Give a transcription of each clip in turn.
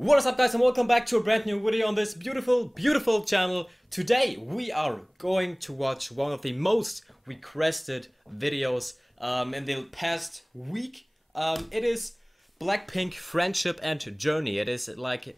What is up guys and welcome back to a brand new video on this beautiful, beautiful channel. Today we are going to watch one of the most requested videos um, in the past week. Um, it is Blackpink Friendship and Journey. It is like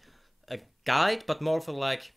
a guide but more for like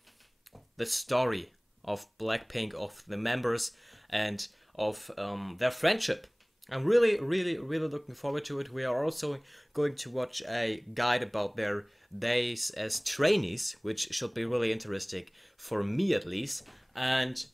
the story of Blackpink, of the members and of um, their friendship. I'm really, really, really looking forward to it. We are also going to watch a guide about their days as trainees, which should be really interesting for me at least. And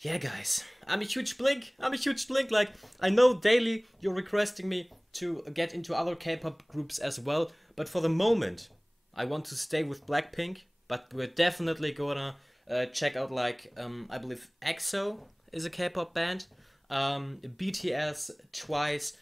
yeah, guys, I'm a huge Blink. I'm a huge Blink. Like, I know daily you're requesting me to get into other K-pop groups as well, but for the moment, I want to stay with Blackpink. But we're definitely gonna uh, check out like um, I believe EXO is a K-pop band um, BTS, Twice,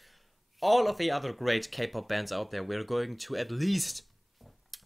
all of the other great K-pop bands out there. We're going to at least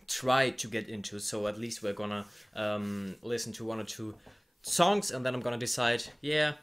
try to get into. So at least we're gonna um, listen to one or two songs, and then I'm gonna decide, yeah,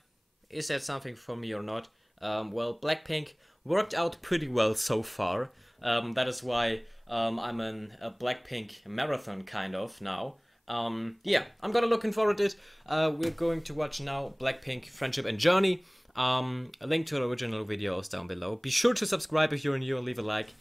is that something for me or not? Um, well, Blackpink worked out pretty well so far. Um, that is why um, I'm in a Blackpink marathon kind of now. Um, yeah, I'm gonna looking forward to it. Uh, we're going to watch now Blackpink Friendship and Journey. Um, a link to the original video is down below. Be sure to subscribe if you're new and leave a like.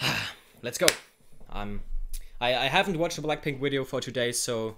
Let's go. Um, I, I haven't watched a Blackpink video for today, so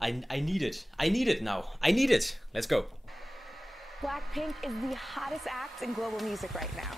I, I need it. I need it now. I need it. Let's go. Blackpink is the hottest act in global music right now.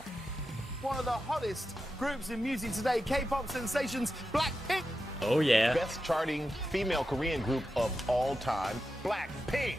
One of the hottest groups in music today, K-pop sensations Blackpink. Oh yeah. Best charting female Korean group of all time, Blackpink.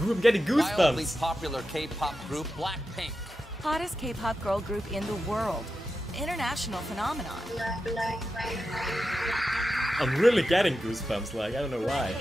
Ooh, I'm getting Wildly goosebumps. popular K-pop group Blackpink. hottest K-pop girl group in the world international phenomenon. I'm really getting goosebumps, like, I don't know why.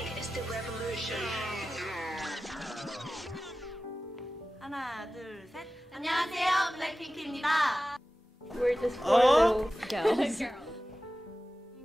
We're just four oh. girls.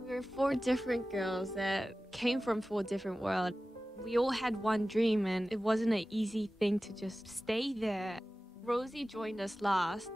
We're four different girls that came from four different worlds. We all had one dream, and it wasn't an easy thing to just stay there. Rosé joined us last.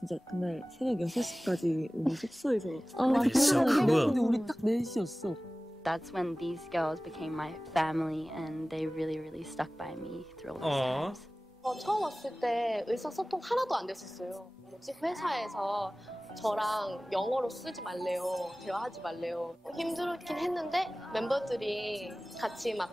진짜 그날 새벽 6시까지 우리 숙소에서 cool. 근데 우리 딱 4시였어 That's when these girls became my family and they really, really stuck by me through all those times. 어, 처음 왔을 때 의사소통 하나도 안 됐었어요. 뭐지 회사에서 저랑 영어로 쓰지 말래요. 대화하지 말래요. 힘들긴 했는데 멤버들이 같이 막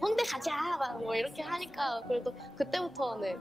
홍대 가자 막 뭐 이렇게 하니까 그래도 그때부터는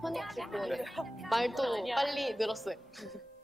편해지고 말도 빨리 늘었어요.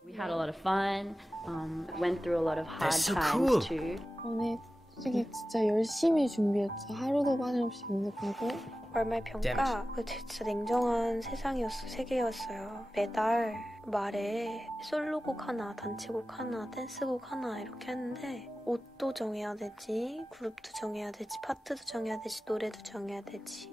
We had a lot of fun, um, went through a lot of hard so times cool. too. 이번에 솔직히 진짜 열심히 준비했죠. 하루도 빠짐없이 연습하고 Damn 평가 그 진짜 냉정한 세상이었어 세계였어요 매달 말에 솔로곡 하나 단체곡 하나 댄스곡 하나 이렇게 했는데 옷도 정해야 되지 그룹도 정해야 되지 파트도 정해야 되지 노래도 정해야 되지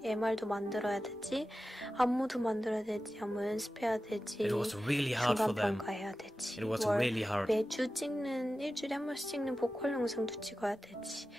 MR도 만들어야 되지 안무도 만들어야 되지 안무 연습해야 되지 It was really hard for 중간 them. 평가해야 되지 It really hard. 매주 찍는 일주일에 한 번씩 찍는 보컬 영상도 찍어야 되지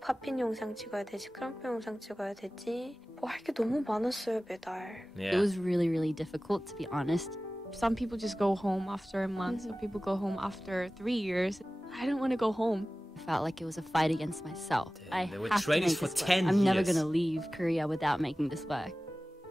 팝핀 영상 찍어야 되지 크럼프 영상 찍어야 되지 뭐 할 게 너무 많았어요 매달 It Yeah. was really, really difficult to be honest. Some people just go home after a month. Some people go home after three years. I didn't want to go home. I felt like it was a fight against myself. They- I they were have to trainees make for this 10 work. I'm never years. gonna leave Korea without making this work.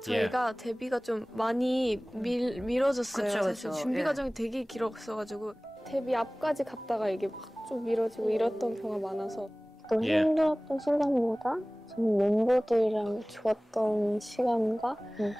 저희가 데뷔가 좀 많이 밀, 미뤄졌어요. 그쵸, 사실 그쵸. 준비 예. 과정이 되게 길었어가지고 데뷔 앞까지 갔다가 이게 막 좀 미뤄지고 이랬던 경우가 많아서 또 Yeah. 힘들었던 순간보다 저는 멤버들이랑 좋았던 시간과 음,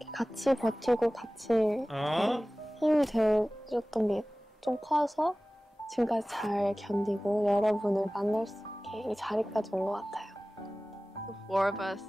이렇게 같이 버티고 같이 Aw. 힘이 되어줬던 게 좀 커서 지금까지 잘 견디고 여러분을 만날 수 있게 이 자리까지 온 것 같아요. the four of us.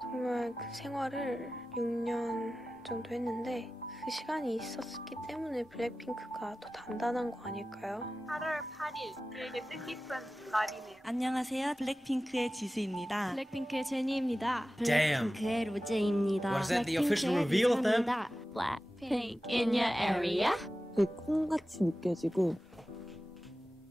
정말 그 생활을 6년 정도 했는데 그 시간이 있었기 때문에 블랙핑크가 더 단단한 거 아닐까요? 8월 8일 되게 뜻깊은 날이네요. 안녕하세요, 블랙핑크의 지수입니다. 블랙핑크의 제니입니다. 블랙핑크의 로제입니다. What is that, the official reveal of them? Blackpink in your area. 되게 꿈같이 느껴지고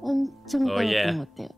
엄청 더웠던 예. 것 같아요.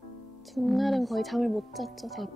전날은 거의 잠을 못 잤죠. 다.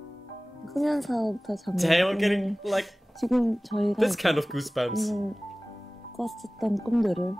크면서부터 잠을. Damn, I'm getting like 지금 저희가 this kind of goosebumps. 음, 꿨었던 꿈들을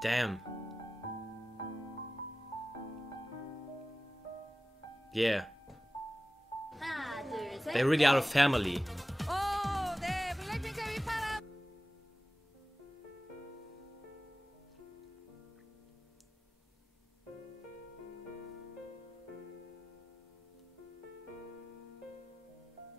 Damn. Yeah. They really are a family.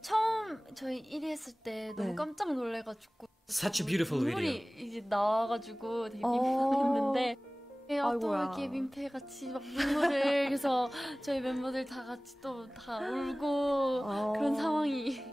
처음 저희 1위 했을 때 너무 네. 깜짝 놀래가지고 Such a beautiful 눈물이 video. 이제 나와가지고 되게 어. 민망했는데 제가 또 아이고야. 이렇게 민폐같이 막 눈물을 그래서 저희 멤버들 다 같이 또 다 울고 어. 그런 상황이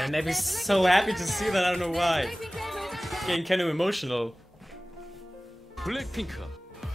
And made me so happy to see that. I don't know why. Getting kind of emotional. 블랙핑크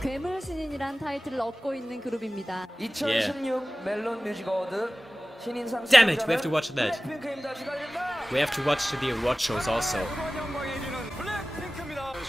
괴물 신인이란 타이틀을 얻고 있는 그룹입니다. 2016 멜론 뮤직 어워드 신인상 Damn it, we have to watch that. 블랙핑크입니다. 축하드립니다. We have to watch the award shows also.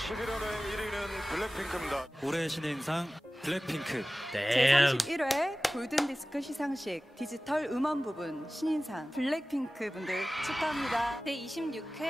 11월의 1위는 블랙핑크입니다. 올해 신인상 블랙핑크 Damn. 제31회 골든디스크 시상식 디지털 음원 부분 신인상 블랙핑크 분들 축하합니다. 제 26회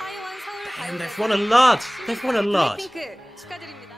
하이원 서울 Damn, they've won a lot. They've won a lot. 블랙핑크 축하드립니다.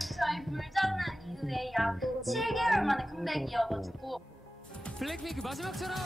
저희 불장난 이후에 약 7개월 만에 컴백이어가지고 블랙핑크 마지막처럼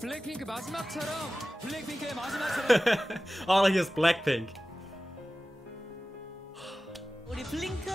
블랙핑크 마지막처럼 블랙핑크의 마지막처럼 All I hear is Blackpink. 우리 블링크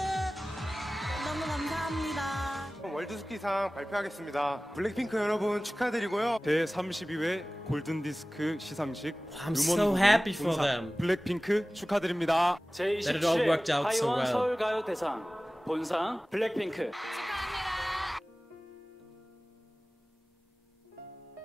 너무 감사합니다. 월드스키상 발표하겠습니다. 블랙핑크 여러분 축하드리고요. 제32회 골든디스크 시상식 I'm so happy for them. 블랙핑크 축하드립니다. That it all worked out so 하이원 well. 서울가요 대상 본상 블랙핑크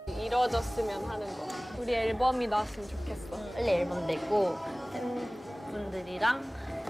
이루어졌으면 하는 거. 우리 앨범이 나왔으면 좋겠어. 빨리 앨범 내고 팬분들이랑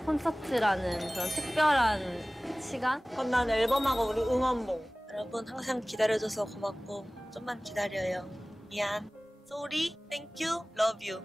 콘서트라는 그런 특별한 시간? 그럼 난 앨범하고 우리 응원봉. 여러분 항상 기다려줘서 고맙고 좀만 기다려요. 미안. Sorry. Thank you. Love you.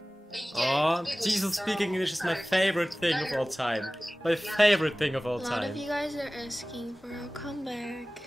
Oh, Jisoo's speaking English is my favorite thing of all time. My favorite thing of all time. A lot of you guys are asking for a comeback.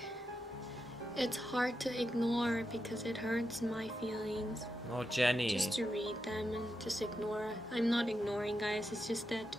It's hard to ignore because it hurts my feelings. Oh, Jennie. Just to read them and just ignore. I'm not ignoring, guys. It's just that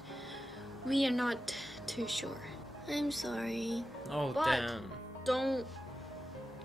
we are not too sure. I'm sorry. Oh, but damn. Don't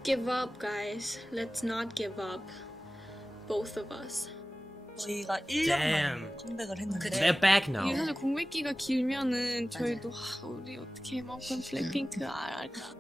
give up, guys. Let's not give up. Both of us. 저희가 1년 Damn. 만에 컴백을 했는데 They're back now. 이게 사실 공백기가 길면은 저희도 아, 우리 어떻게 이만큼 블랙핑크 알까?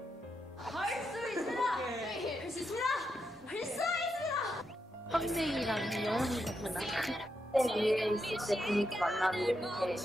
컴백이랑 영원히 같구나. 그 때 위에 있을 때 근육이 만나는 게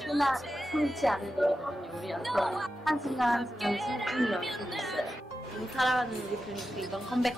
흔한, 흔치 않은 일이거든요, 우리였어. 한순간, 순간 슬픔이 연습이 있어요. 너무 사랑하는 우리 근육들 이번 컴백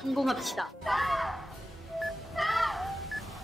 성공합시다.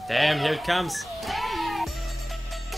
Damn, here it comes.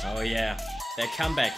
Oh yeah, their comeback.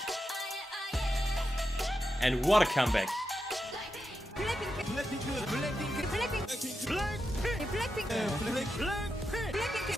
And what a comeback. 블랙핑크 블랙핑크 블랙핑크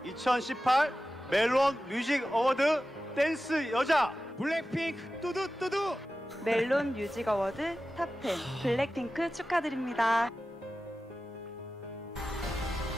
2018 멜론 뮤직 어워드 댄스 여자 블랙핑크 뚜두 뚜두 멜론 뮤직 어워드 탑10 블랙핑크 축하드립니다.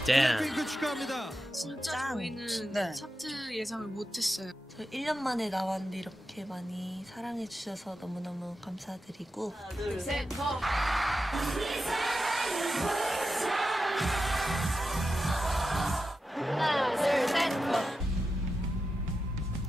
Damn. 축하합니다 진짜 저희는 네. 차트 예상을 못했어요. 저희 1년 만에 나왔는데 이렇게 많이 사랑해 주셔서 너무너무 감사드리고 하나, 둘, 셋.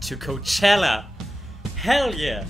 To Coachella. Hell yeah.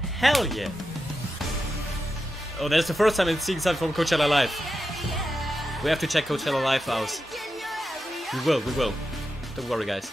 Hell yeah. Oh, that's the first time I'm seeing something from Coachella Live. We have to check Coachella Live out. We will, we will. Don't worry, guys.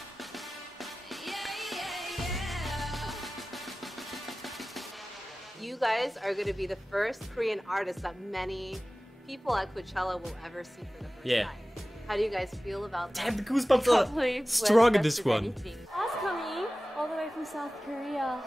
You guys are going to be the first Korean artist that many people at Coachella will ever see for the first Yeah. time. How do you guys feel about that? Damn, the goosebumps are Probably strong in this one. anything. Us coming all the way from South Korea,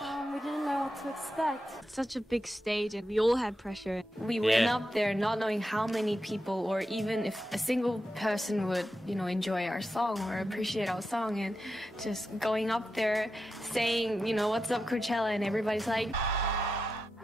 um, we didn't know what to expect. Such a big stage, and we all had pressure. We went up there not knowing how many people or even if a single person would, you know, enjoy our song or appreciate our song and just going up there saying, you know, what's up Coachella and everybody's like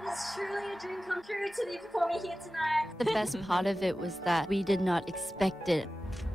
It's truly a dream come true to be performing here tonight. The best part of it was that we did not expect it.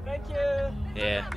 Thank you. Yeah.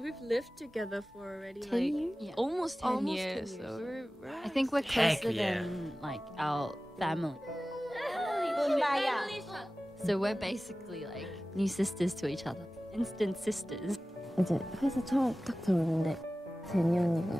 We've lived together for already 10 like years? Yeah. almost 10 Almost 10 years. years, So we're, we're I think we're Heck closer yeah. than like our family. So we're basically like new sisters to each other. Instant sisters. 이제 회사 처음 딱 들어오는데 제니 언니가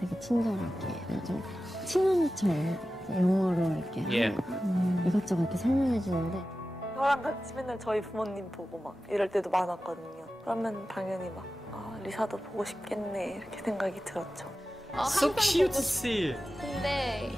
되게 친절하게 좀 친언니처럼 영어로 이렇게 Yeah. 음, 이것저것 이렇게 설명해 주는데 저랑 같이 맨날 저희 부모님 보고 막 이럴 때도 많았거든요. 그러면 당연히 막 아, 리사도 보고 싶겠네 이렇게 생각이 들었죠. 아, So cute see. 근데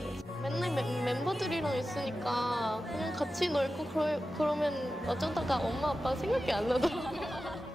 맨날 멤- 멤버들이랑 있으니까 그냥 같이 놀고 그러, 그러면 어쩌다가 엄마 아빠 생각이 안 나더라고요.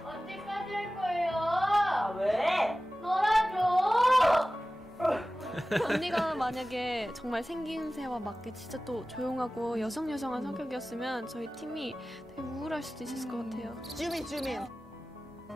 언제까지 할 거예요? 왜? 언니가 만약에 정말 생김새와 맞게 진짜 또 조용하고 여성여성한 성격이었으면 저희 팀이 되게 우울할 수도 있었을 것 같아요. 쭈민 쭈민.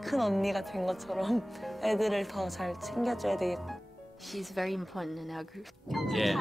큰 언니가 된 것처럼 애들을 더 잘 챙겨줘야 되겠고. She's very important in our group. Yeah.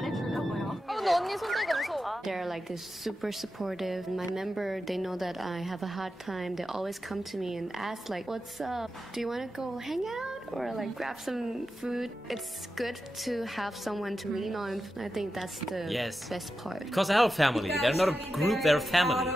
아, 근데 언니 손대가 무서워. They're like this super supportive. My member, they know that I have a hard time. They always come to me and ask like, "What's up? Do you want to go hang out or like grab some food?" It's good to have someone to lean on. I think that's the Yes. best part. Because they're a family. They're not a group, they're a family.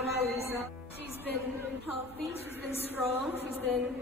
She's been healthy, she's been strong, she's been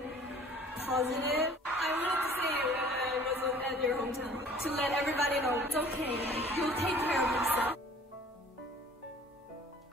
positive. I wanted to say it when I was at your hometown to let everybody know it's okay. You'll take care of yourself.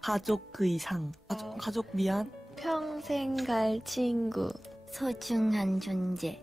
가족 그 이상. 가족, 가족 미안. 평생 갈 친구. 소중한 존재.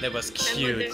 That was cute.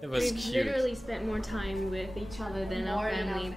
That was We've cute. literally spent more time with each other than our family.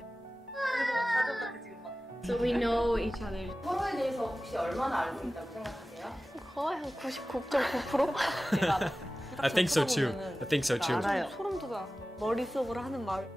So we know each other. 서로에 대해서 혹시 얼마나 알고 있다고 생각하세요? 거의 한 99.9%? I think so too. I think so too. 알아요. 소름 돋아. 머릿속으로 하는 말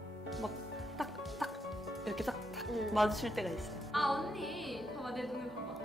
막 딱 딱 이렇게 딱딱 맞으실 때가 있어요. 아 언니, 봐봐 내 눈을 봐봐.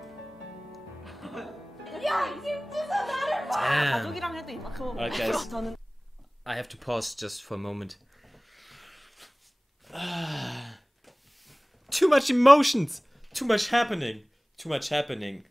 Damn. Alright, guys. I have to pause just for a moment. Too much emotions! Too much happening! Too much happening.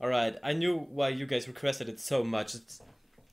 Alright, I knew why you guys requested it so much. It's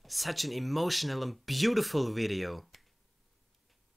such an emotional and beautiful video.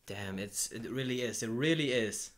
Damn, it's it really is. It really is.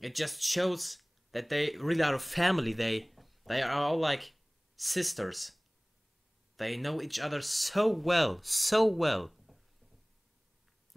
It just shows that they really are a family. They they are all like sisters. They know each other so well, so well.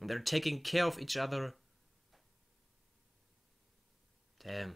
And they're taking care of each other. Damn.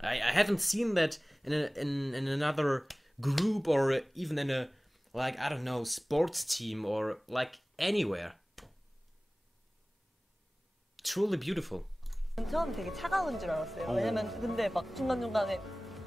I, I haven't seen that in, a, in in another group or even in a like I don't know sports team or like anywhere. Truly beautiful. 처음 되게 차가운 줄 알았어요. 왜냐면 근데 막 중간중간에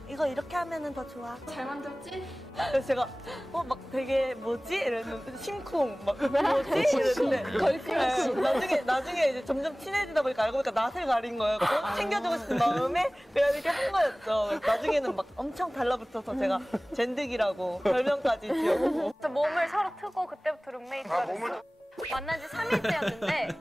이거 이렇게 하면은 더 좋아. 잘 만들었지? 그래서 제가 어 막 되게 뭐지? 이랬는데 심쿵 막 뭐지? 이랬는데 걸크러쉬. 네, 나중에 나중에 이제 점점 친해지다 보니까 알고 보니까 낯을 가린 거예요. 꼭 챙겨주고 싶은 마음에 그냥 이렇게 한 거였죠. 나중에는 막 엄청 달라붙어서 제가 젠득이라고 별명까지. 진짜 몸을 서로 트고 그때부터 룸메이트가 됐어. 만난 지 3일째였는데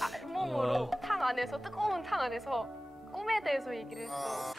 알몸으로 탕 안에서 뜨거운 탕 안에서 꿈에 대해서 얘기를 했어.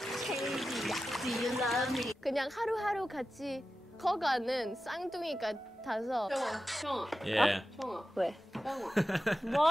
그냥 하루하루 같이 커가는 쌍둥이 같아서. 형아, 형아. Yeah. 형아. 왜? 형아. 뭐?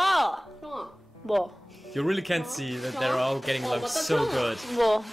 형아. 뭐? You really can't see that they're all getting along so good. 뭐?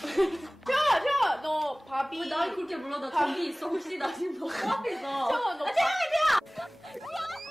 형아, 형아, 너 바비. 날 그렇게 불러? 나 저기 있어. 혹시 나 지금 너 코앞에 있어. 형아, 너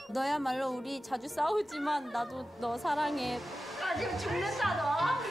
너야말로 우리 자주 싸우지만 나도 너 사랑해. 나 지금 죽는다 너.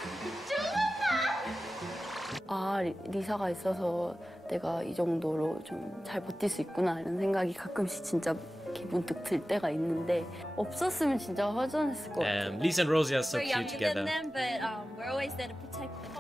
아 리- 리사가 있어서 내가 이 정도로 좀 잘 버틸 수 있구나 이런 생각이 가끔씩 진짜 이렇게 문득 들 때가 있는데 없었으면 진짜 허전했을 것 같아요. Um, Lisa and Rosie are so cute together. them, but um, we're always there to protect them.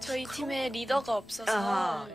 저희 팀에 리더가 없어서 아하.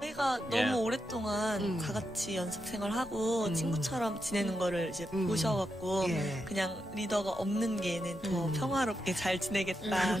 저희가 Yeah. 너무 오랫동안 다 같이 연습 생활하고 친구처럼 지내는 거를 이제 보셔갖고 예. 그냥 리더가 없는 게는 더 평화롭게 잘 지내겠다. 어,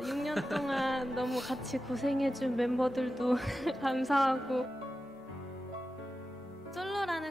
6년 동안 너무 같이 고생해준 멤버들도 감사하고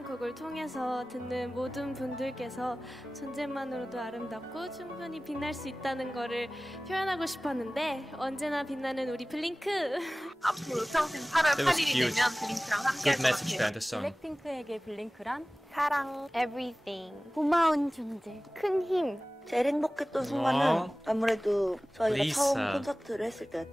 곡을 통해서 듣는 모든 분들께서 존재만으로도 아름답고 충분히 빛날 수 있다는 거를 표현하고 싶었는데 언제나 빛나는 우리 블링크 앞으로 평생 8월 That was 8일이 cute. 되면 블링크랑 함께 Good 할것 message 같아요. 블랙핑크에게 블링크란 사랑, everything, 고마운 존재, 큰 힘. 제일 행복했던 순간은 어. 아무래도 저희가. 처음 콘서트를 했을 때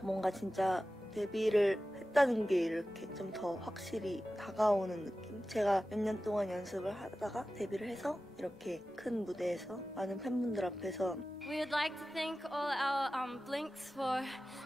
뭔가 진짜 데뷔를 했다는 게 이렇게 좀 더 확실히 다가오는 느낌? 제가 몇 년 동안 연습을 하다가 데뷔를 해서 이렇게 큰 무대에서 많은 팬분들 앞에서 We would like to thank all our um, Blinks for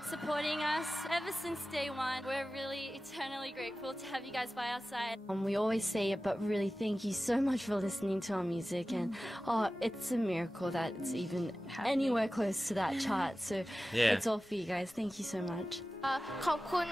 supporting us ever since day one. We're really eternally grateful to have you guys by our side. Um, we always say it, but really thank you so much for listening to our music. And oh, it's a miracle that it's even anywhere close to that chart. So Yeah. it's all for you guys. Thank you so much. เอ่อขอบคุณ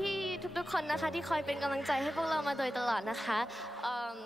พี่ๆ ทุกๆ คนนะคะ ที่คอยเป็นกำลังใจให้พวกเรามาโดยตลอดนะคะเอิ่ม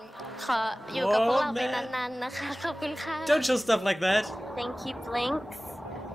ขออยู่กับพวกเราไป Oh, man. นานๆ นะคะ ขอบคุณค่ะ Don't show stuff like that. Thank you, Blinks,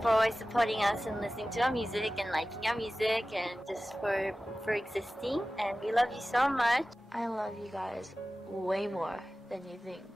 for always supporting us and listening to our music and liking our music and just for for existing. And we love you so much. I love you guys way more than you think.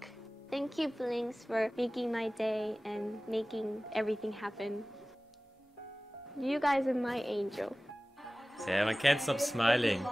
Thank you, Blinks, for making my day and making everything happen. You guys are my angel. Damn, I can't stop smiling.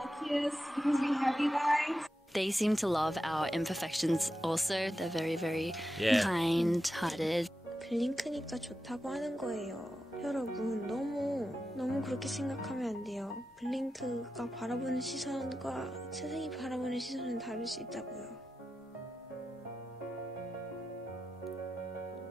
They seem to love our imperfections also. They're very, very Yeah. kind hearted. 블링크니까 좋다고 하는 거예요. 여러분 너무 너무 그렇게 생각하면 안 돼요. 블링크가 바라보는 시선과 세상이 바라보는 시선은 다를 수 있다고요.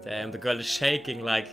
Damn, the girl is shaking like.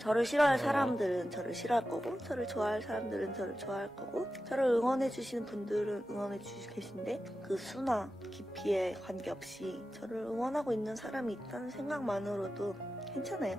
저를 싫어할 사람들은 저를 싫어할 거고 저를 좋아할 사람들은 저를 좋아할 거고 저를 응원해 주시는 분들은 응원해 주시고 계신데 그 수나 깊이에 관계없이 저를 응원하고 있는 사람이 있다는 생각만으로도 괜찮아요.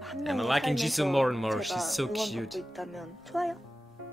한 I'm 명의 liking Jisoo more and more. 제가 She's so cute. 있다면 좋아요.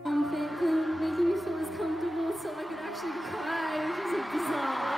Um, for making me feel as comfortable so I could actually cry, which is bizarre.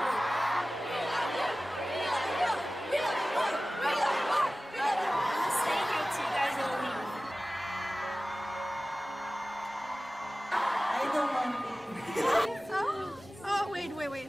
Oh, oh, wait, wait, wait.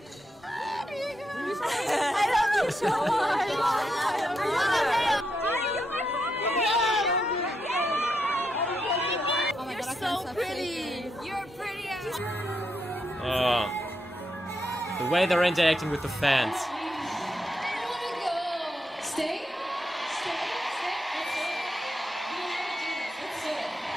I love you so much. Oh my You're so pretty. You're pretty. Oh. The way they're interacting with the fans.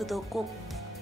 블링크도 꼭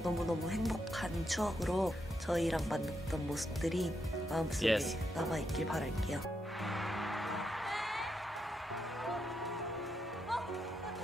너무너무 행복한 추억으로 저희랑 만났던 모습들이 마음속에 Yes. 남아있길 바랄게요.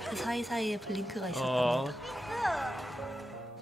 그 사이사이에 블링크가 어. 있었답니다.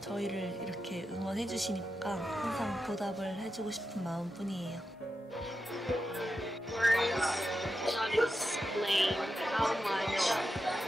저희를 이렇게 응원해 주시니까 항상 보답을 해주고 싶은 마음뿐이에요. Words cannot explain how much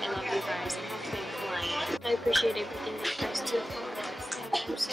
I love you guys and how thankful I am. I appreciate everything that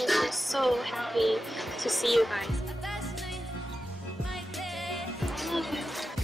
I'm so, so, so happy to see you guys.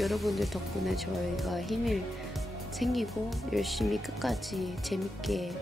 여러분들 덕분에 저희가 힘이 생기고 열심히 끝까지 재밌게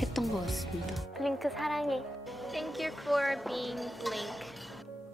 했던 것 같습니다. 블링크 사랑해. Thank you for being Blink.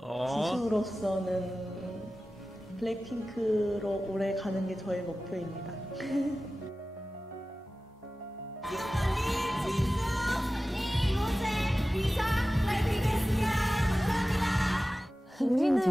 어. 지수로서는 블랙핑크로 오래 가는 게 저의 목표입니다.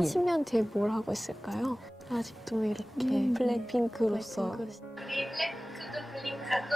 10년 뒤에 뭘 하고 있을까요? 아직도 이렇게 블랙핑크로서 우리 블랙핑크도 블링크도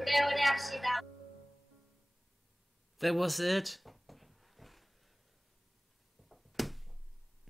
오래오래 합시다. That was it.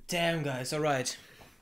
Damn, guys, alright.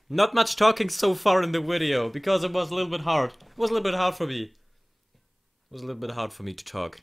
Not much talking so far in the video because it was a little bit hard. It was a little bit hard for me. It was a little bit hard for me to talk.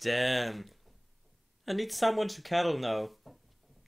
Damn. I need someone to cuddle now.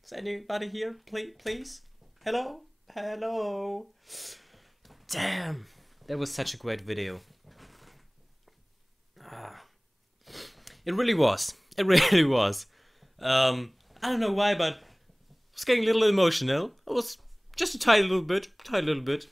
Is anybody here? Please, please? Hello? Hello? Damn. That was such a great video. Ah. It really was. It really was. Um, I don't know why, but I was getting a little emotional. I was just a tiny little bit, tiny little bit.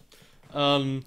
Um,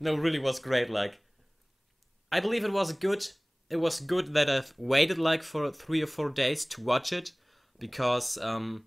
no, really was great. Like, I believe it was good. It was good that I've waited like for three or four days to watch it because um,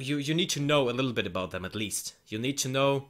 you you need to know a little bit about them at least. You need to know.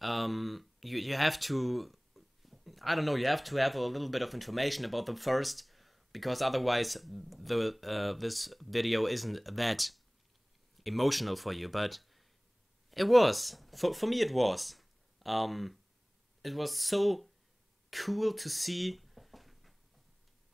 Um, you you have to. I don't know. You have to have a little bit of information about them first, because otherwise the uh, this video isn't that emotional for you. But it was for for me. It was. Um, it was so cool to see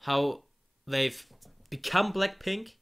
how they've become Blackpink,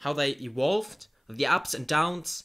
how they evolved, the ups and downs.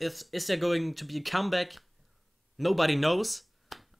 Is is there going to be a comeback? Nobody knows.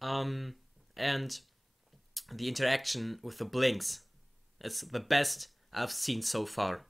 Um, and the interaction with the blinks is the best I've seen so far.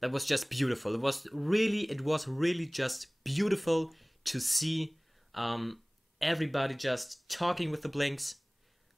That was just beautiful. It was really, it was really just beautiful to see um, everybody just talking with the blinks.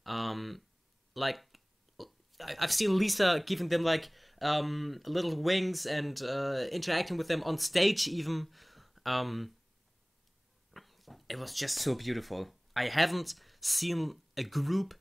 Um, like I've seen Lisa giving them like um, little wings and uh, interacting with them on stage even. Um, it was just so beautiful. I haven't seen a group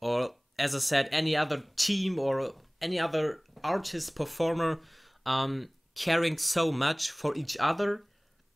or as I said any other team or any other artist performer um, caring so much for each other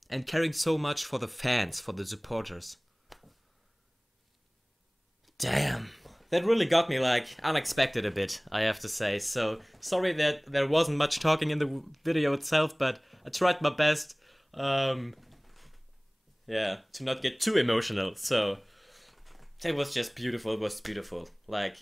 and caring so much for the fans, for the supporters. Damn. That really got me like unexpected a bit, I have to say. So sorry that there wasn't much talking in the video itself, but I tried my best. Um, yeah, to not get too emotional. So it was just beautiful. It was beautiful. Like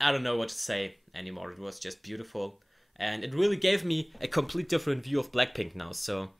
I don't know what to say anymore. It was just beautiful, and it really gave me a complete different view of Blackpink now. So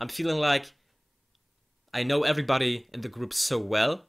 I'm feeling like I know everybody in the group so well.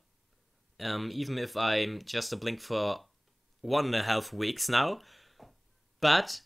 Um, even if I'm just a blink for one and a half weeks now, but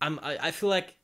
I'm I, I feel like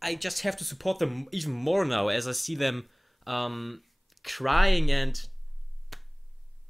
I just have to support them even more now as I see them um, crying and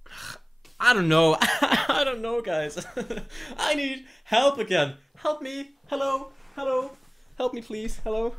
I don't know. I don't know, guys. I need help again. Help me. Hello. Hello. Help me, please. Hello.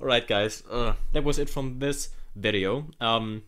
All right, guys. Uh, that was it from this video. Um,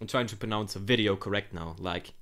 I'm trying to pronounce video correct now. Like,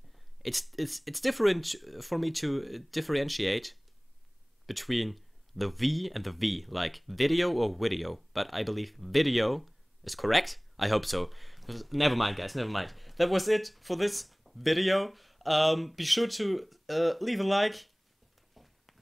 it's it's it's different for me to differentiate between the V and the V, like video or video. But I believe video is correct. I hope so. Never mind, guys. Never mind. That was it for this video. Um, be sure to uh, leave a like.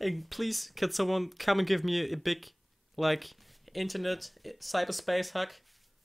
And please, can someone come and give me a big, like, internet cyberspace hug?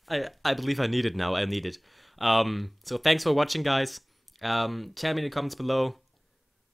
I I believe I need it now. I need it. Um, so thanks for watching, guys. Um, tell me in the comments below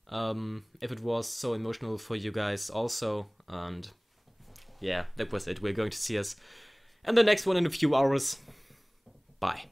um, if it was so emotional for you guys also. And yeah, that was it. We're going to see us in the next one in a few hours. Bye.